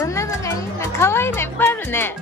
どんなのがいいの可愛いのいっぱいあるね。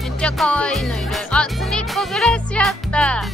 めっちゃ可愛いのいるあすみっこ暮らしあった。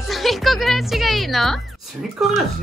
すみっこ暮らしがいいの？隅っこ暮らし？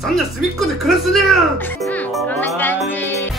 そんな隅っこで暮らすねよ！うんこんな感じ。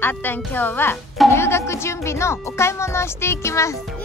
あったん今日は入学準備のお買い物をしていきます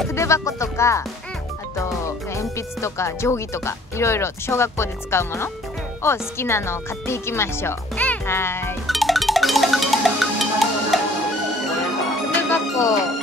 筆箱とかあと鉛筆とか定規とかいろいろ小学校で使うものを好きなのを買っていきましょう、はーい。筆箱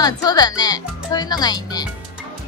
あそうだね。そういうのがいいね。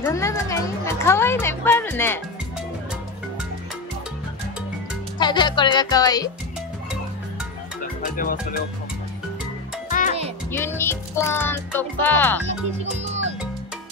どんなのがいい？の可愛いのいっぱいあるね。楓はこれが可愛い？楓はそれをユニコーンとか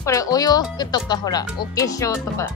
これお洋服とかほらお化粧とか。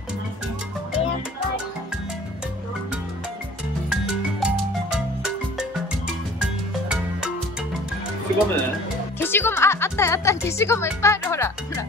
すごめん消しゴムああったあった。消しゴムいっぱいある。ほらほら。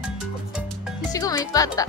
消しゴムいっぱいあった。うん。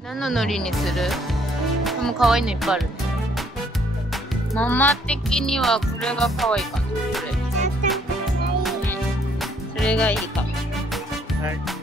何ののりにする？でも可愛いのいっぱいあるね。ママ的にはこれが可愛いかなこれ。それがいいかも。はいおかわいい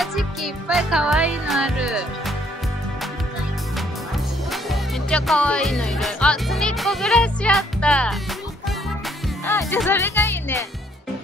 下敷きいっぱいかわいいのある。めっちゃかわいいのいる。あすみっこ暮らしあった。あじゃあそれがいいね。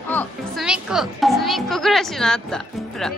おすみっこすみっこ暮らしのあった。ほら。こ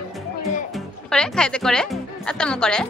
れ変えてこれ。あったもこれ。は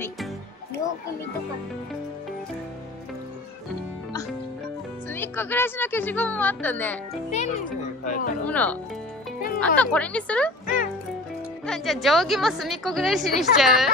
い。よく見とかすみっこ暮らしの消しゴムもあったね。ペン変えたら。ほらあったこれにする？うん。あじゃあ定規もすみっこ暮らしにしちゃう？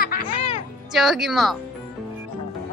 定規も。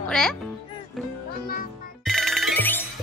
これ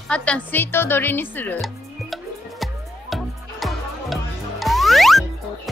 あったん水筒どれにする？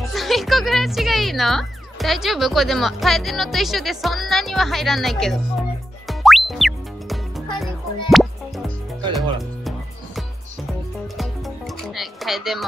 すみっこ暮らしがいいの？大丈夫？これでも楓のと一緒でそんなには入らないけど。は楓ほら。い楓も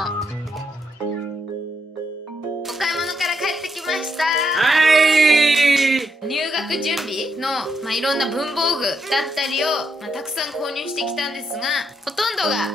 入学準備の、まあ、いろんな文房具だったりを、まあ、たくさん購入してきたんですがほとんどが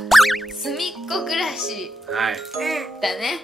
隅っこ暮らしはい。だね。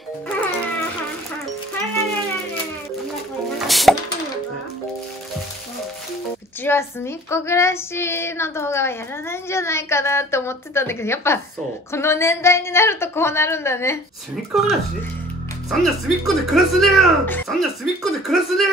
うちは隅っこ暮らしの動画はやらないんじゃないかなって思ってたんだけどやっぱそう。この年代になるとこうなるんだね。隅っこ暮らし？そんな隅っこで暮らすねよそんな隅っこで暮らすねよ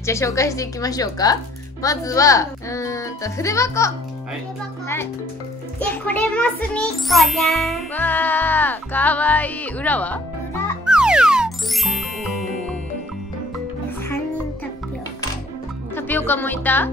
じゃあ紹介していきましょうか。まずはうーんと筆箱。はい。はい。でこれもすみっこじゃん。わーかわいい。裏は？裏。三人タピオタピオカもいた？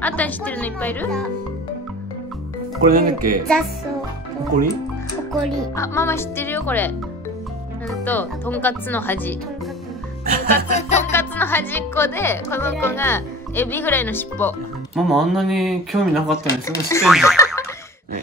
あったん知ってるのいっぱいいる？これなんだっけ？雑草。ここにほこり。あママ知ってるよこれうんととんかつの端。とんかつとんかつの端っこでこの子がエビフライの尻尾。ママあんなに興味なかったのにすぐ知ってんじゃんね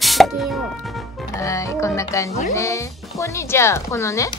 はいこんな感じね。ここにじゃあこのね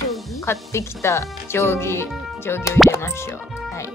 買ってきた定規定規を入れましょう。はい。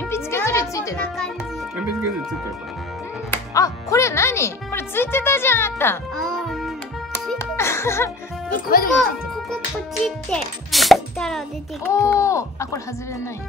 鉛筆削りついてる。鉛筆削りついてるからあこれ何？これついてたじゃんあった。うんでここここポチってしたら出てくる。おおあこれ外れない。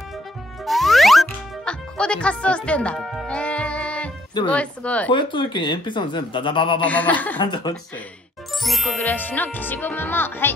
あここで滑走してんだ。へえー、すごいすごい。こうやった時に鉛筆の全部ダダバババババなんて落ちちゃうよね猫暮らしの消しゴムもはい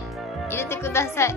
入れてください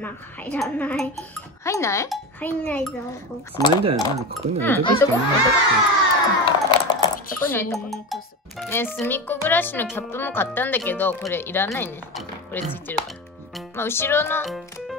まあ入らない入んない入んないぞその間になんかここにうん置いとこ置いとこいそこに置いとこうね隅っこ暮らしのキャップも買ったんだけどこれいらないねこれついてるから。まあ後ろの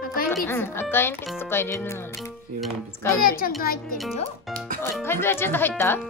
赤鉛筆。うん、赤鉛筆とか入れるのに色鉛筆使うこれはちゃんと入ってるよ。おい楓はちゃんと入った？で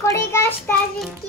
これが下敷き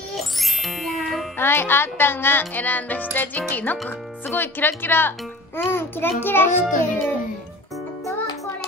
はいあったんが選んだ下敷き。なんかすごいキラキラ。うんキラキラしてる。あとはこれ。あ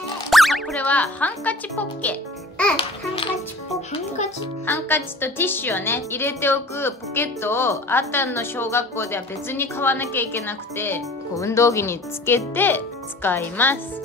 これはハンカチポッケうんハンカチポハンカチハンカチとティッシュをね入れておくポケットをあーたんの小学校では別に買わなきゃいけなくてこう運動着につけて使います。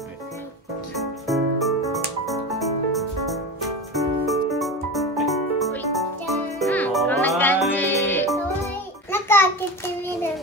ほい。じゃーん。うんこん。な感じかわいい中開けてみるね。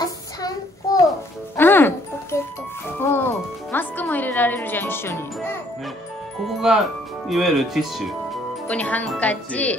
あ三個。うん。ポケットか。おーマスクも入れられるじゃん一緒に。うん。ねここがいわゆるティッシュ。ここにハンカチ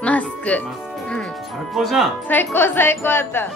マスク。マスク。うん。最高じゃん。最高最高あった。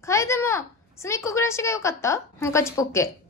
楓も隅っこ暮らしが良かった？ハンカチポッケ。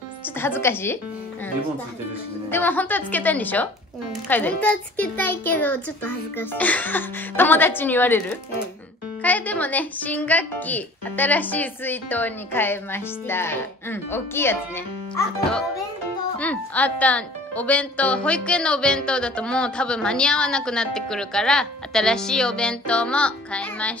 ちょっと恥ずかしい、うん、リボンついてるしね。でも本当はつけたいんでしょ？うん。楓。本当はつけたいけどちょっと恥ずかしい。友達に言われる？うん楓もね新学期新しい水筒に変えました。うん大きいやつね。ああと。お弁当。うんあったんお弁当。保育園のお弁当だともう多分間に合わなくなってくるから新しいお弁当も買いまし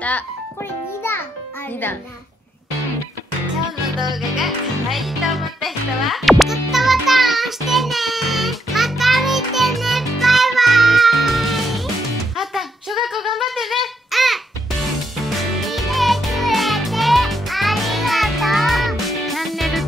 た。これ二段あるんだ。二段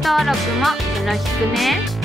登録もよろしくね。